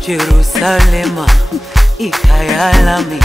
Jerusalem, ikhaya lami